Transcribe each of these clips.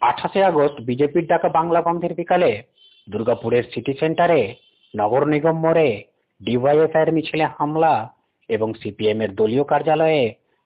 আঠাশে আগস্ট বিজেপির ডাকা বাংলা বন্ধের বিকালে দুর্গাপুরের সিটি সেন্টারে নগর নিগম মোড়ে ডিওয়াইএফআই এর মিছিলে হামলা এবং সিপিএম এর দলীয় কার্যালয়ে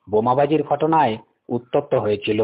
বোমাবাজির ঘটনায় উত্তপ্ত হয়েছিল।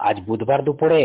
আজ বুধবার দুপুরে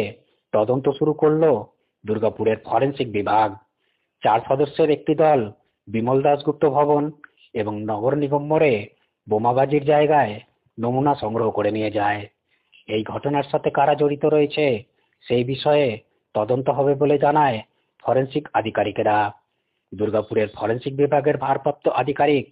তদন্ত শুরু করল দুর্গাপুরের ফরেনসিক বিভাগ। চার সদস্যের একটি দল বিমল দাশগুপ্ত ভবন এবং নগর নিগম মোড়ে বোমাবাজির জায়গায় নমুনা সংগ্রহ করে নিয়ে যায়। এই ঘটনার সাথে কারা জড়িত রয়েছে সেই বিষয়ে তদন্ত হবে বলে জানায় ফরেন্সিক আধিকারিকেরা। দুর্গাপুরের ফরেন্সিক বিভাগের ভারপ্রাপ্ত আধিকারিক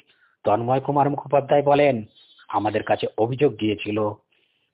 তন্ময় কুমার মুখোপাধ্যায় বলেন আমাদের কাছে অভিযোগ গিয়েছিল।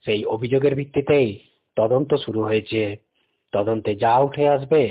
সেই অভিযোগের ভিত্তিতেই তদন্ত শুরু হয়েছে। তদন্তে যা উঠে আসবে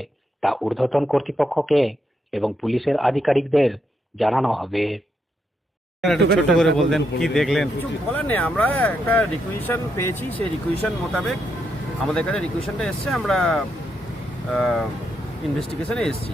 তা ঊর্ধ্বতন কর্তৃপক্ষকে এবং পুলিশের আধিকারিকদের জানানো হবে। একটু ছোট করে বলতেন কি দেখলেন? কিছু বলার নেই আমরা একটা রিকুইশন পেয়েছি সেই রিকুইশন মোতাবেক আমাদের কাছে রিকুইশনটা এসছে আমরা ইনভেস্টিগেশনে এসছি।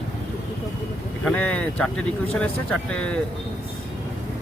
এখানে চারটে রিকুইশন এসছে চারটে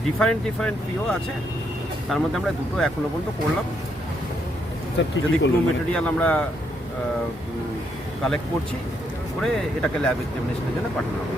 ডিফারেন্ট ডিফারেন্ট পিও আছে। তার মধ্যে আমরা দুটো এখনও পর্যন্ত করলাম। যদি ক্লু মেটেরিয়াল আমরা কালেক্ট করছি করে এটাকে ল্যাব এক্সামিনেশনের জন্য পাঠানো হবে।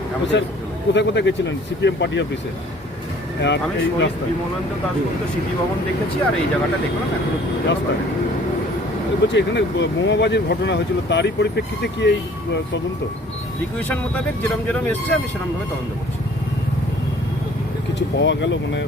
কোথায় কোথায় গেছিলেন? সিপিএম পার্টি অফিসে আমি রাস্তায়। বিমলেন্দ্র দাসগুপ্ত স্মৃতি ভবন দেখেছি আর এই জায়গাটা দেখলাম এখনও রাস্তায়। বলছি এখানে বোমাবাজির ঘটনা হয়েছিল তারই পরিপ্রেক্ষিতে কি এই তদন্ত? রিকুয়েশন মোতাবেক যেরম যেরম এসছে আমি সেরমভাবে তদন্ত করছি। কিছু পাওয়া গেল মানে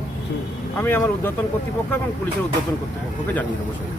আমি আমার উদ্যতন কর্তৃপক্ষ এবং পুলিশের উদ্যতন কর্তৃপক্ষকে জানিয়ে দেবো সেই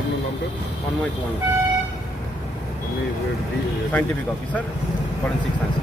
আপনার নামটা তন্ময় কুমার। আপনি সাইন্টিফিক অফিসার ফরেন্সিক সায়েন্স